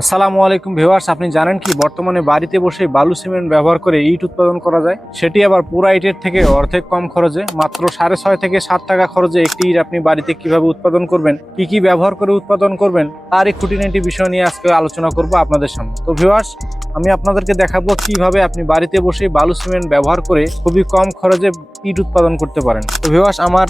আসসালামু আলাইকুম ভিউয়ার্স, আপনি জানেন কি বর্তমানে বাড়িতে বসে বালু সিমেন্ট ব্যবহার করে ইট উৎপাদন করা যায়। সেটি আবার পুরা ইটের থেকে অর্ধেক কম খরচে, মাত্র সাড়ে ছয় থেকে সাত টাকা খরচে একটি ইট আপনি বাড়িতে কীভাবে উৎপাদন করবেন, কি কি ব্যবহার করে উৎপাদন করবেন তারই খুঁটিনাটি বিষয় নিয়ে আজকে আলোচনা করব আপনাদের সামনে। তো ভিউয়ার্স, আমি আপনাদেরকে দেখাবো কীভাবে আপনি বাড়িতে বসে বালু সিমেন্ট ব্যবহার করে খুবই কম খরচে ইট উৎপাদন করতে পারেন। তো ভিউয়ার্স, আমার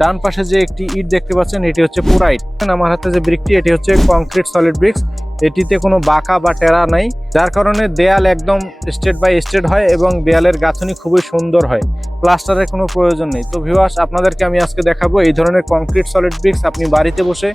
ডান পাশে যে একটি ইট দেখতে পাচ্ছেন, এটি হচ্ছে পুরা ইট। আমার হাতে যে ব্রিকটি, এটি হচ্ছে কংক্রিট সলিড ব্রিক্স। এটিতে কোনো বাঁকা বা টেরা নাই, যার কারণে দেয়াল একদম স্টেট বাই স্টেট হয় এবং দেয়ালের গাঁথনি খুবই সুন্দর হয়। প্লাস্টারের কোনো প্রয়োজন নেই। তো ভিউয়ার্স আপনাদেরকে আমি আজকে দেখাবো এই ধরনের কংক্রিট সলিড ব্রিক্স আপনি বাড়িতে বসে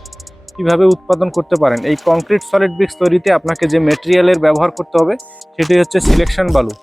কীভাবে উৎপাদন করতে পারেন। এই কংক্রিট সলিড ব্রিক্স তৈরিতে আপনাকে যে মেটেরিয়ালের ব্যবহার করতে হবে, সেটি হচ্ছে সিলেকশন বালু।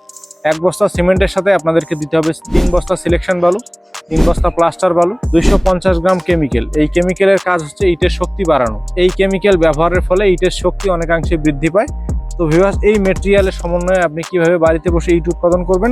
এক বস্তা সিমেন্টের সাথে আপনাদেরকে দিতে হবে তিন বস্তা সিলেকশন বালু, তিন বস্তা প্লাস্টার বালু, দুইশো পঞ্চাশ গ্রাম কেমিক্যাল এই কেমিক্যালের কাজ হচ্ছে ইটের শক্তি বাড়ানো। এই কেমিক্যাল ব্যবহারের ফলে ইটের শক্তি অনেকাংশে বৃদ্ধি পায়। তো ভিভাস এই মেটেরিয়ালের সমন্বয়ে আপনি কীভাবে বাড়িতে বসে ইট উৎপাদন করবেন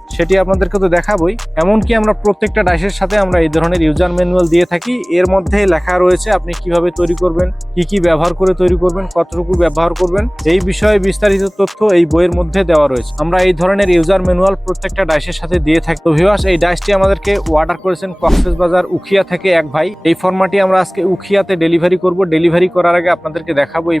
সেটি আপনাদেরকে তো দেখাবই। এমনকি আমরা প্রত্যেকটা ডাইসের সাথে আমরা এই ধরনের ইউজার ম্যানুয়াল দিয়ে থাকি। এর মধ্যে লেখা রয়েছে আপনি কীভাবে তৈরি করবেন, কি কি ব্যবহার করে তৈরি করবেন, কতটুকু ব্যবহার করবেন। এই বিষয়ে বিস্তারিত তথ্য এই বইয়ের মধ্যে দেওয়া রয়েছে। আমরা এই ধরনের ইউজার ম্যানুয়াল প্রত্যেকটা ডাইসের সাথে দিয়ে থাকি। তো ভিউয়ার্স এই ডাইসটি আমাদেরকে অর্ডার করেছেন কক্সেস বাজার উখিয়া থেকে এক ভাই। এই ফর্মাটি আমরা আজকে উখিয়াতে ডেলিভারি করব। ডেলিভারি করার আগে আপনাদেরকে দেখাবো এই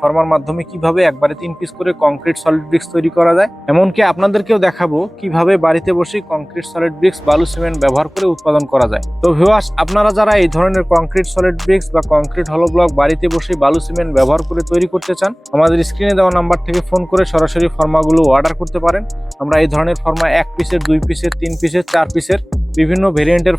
ফর্মার মাধ্যমে কীভাবে একবারে তিন পিস করে কংক্রিট সলিড ব্রিক্স তৈরি করা যায়। এমনকি আপনাদেরকেও দেখাবো কীভাবে বাড়িতে বসে কংক্রিট সলিড ব্রিক্স বালু সিমেন্ট ব্যবহার করে উৎপাদন করা যায়। তো ভিউয়ার্স আপনারা যারা এই ধরনের কংক্রিট সলিড ব্রিক্স বা কংক্রিট হলো ব্লক বাড়িতে বসে বালু সিমেন্ট ব্যবহার করে তৈরি করতে চান, আমাদের স্ক্রিনে দেওয়া নাম্বার থেকে ফোন করে সরাসরি ফর্মাগুলো অর্ডার করতে পারেন। আমরা এই ধরনের ফর্মা এক পিসের দুই পিসের তিন পিসের চার পিসের বিভিন্ন ভেরিয়েন্টের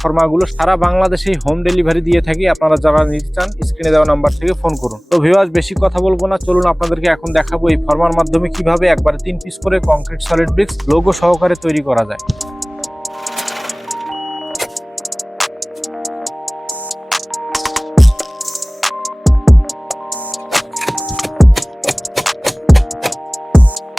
ফর্মাগুলো সারা বাংলাদেশেই হোম ডেলিভারি দিয়ে থাকি। আপনারা যারা নিতে চান স্ক্রিনে দেওয়া নাম্বার থেকে ফোন করুন। তো ভিওয়াজ বেশি কথা বলব না। চলুন আপনাদেরকে এখন দেখাবো এই ফর্মার মাধ্যমে কীভাবে একবারে তিন পিস করে কংক্রিট সলিড ব্রিক্স লোগো সহকারে তৈরি করা যায়।